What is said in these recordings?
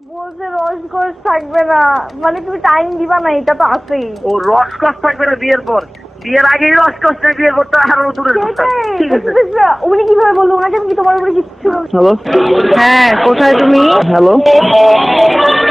বলছে রসকস থাকবে না। মানে তুমি টাইম দিবা না এটা তো আছেই। ও রসকস থাকবে না বিয়ের পর। বিয়ের আগেই রসকস নেই বিয়ের পর তো আরও না। উনি কীভাবে বলল? ওনাকে কি তোমার উপরে কিচ্ছু হ্যালো? হ্যাঁ কোথায় তুমি? হ্যালো?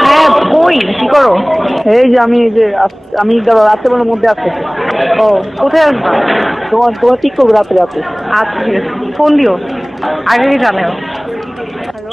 হ্যাঁ কই? কি করো? এই যে আমি যে আমি দাদা রাত্রেবেলার মধ্যে আসতেছি ও কোথায় আসবা তোমার তোমার ঠিক করব রাত্রে রাত্রে আচ্ছা আছে। ফোন দিও। আগে কি জানাও? হ্যালো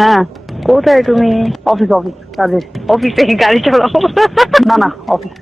হ্যাঁ। কোথায় তুমি? অফিস অফিস কাজে অফিসে গাড়ি চালাও। না না অফিস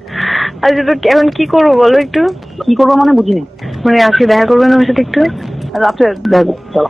আচ্ছা তো এখন কি করব বলো একটু? কি করব মানে বুঝিনি। মানে আজকে দেখা করবেন আমার সাথে একটু? রাত্রে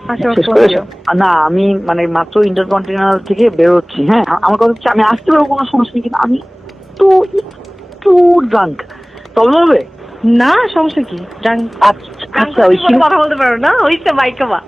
আচ্ছা, না আমি মানে মাত্র ইন্টারকন্টিনেন্টাল থেকে বেরোচ্ছি হ্যাঁ? আমার কথা হচ্ছে আমি আসতে পারব কোনো সমস্যা নেই কিন্তু আমি একটু একটু ড্রাঙ্ক প্রবলেম হবে? না সমস্যা কি? জান আচ্ছা আচ্ছা ওই কথা বলতে পারো না ওইটা বাইকা বা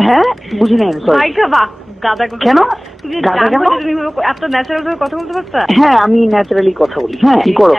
হ্যাঁ বুঝি নাই সরি বা গাদা কেন? তুমি গাদা কেন? তুমি এত ন্যাচারাল ভাবে কথা বলতে পারতা? হ্যাঁ আমি ন্যাচারালি কথা বলি। হ্যাঁ কি করো?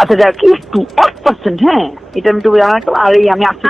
আচ্ছা যাক একটু এক পার্সেন্ট হ্যাঁ এটা আমি একটু জানা আর এই আমি আসছি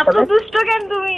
এত দুষ্ট কেন তুমি?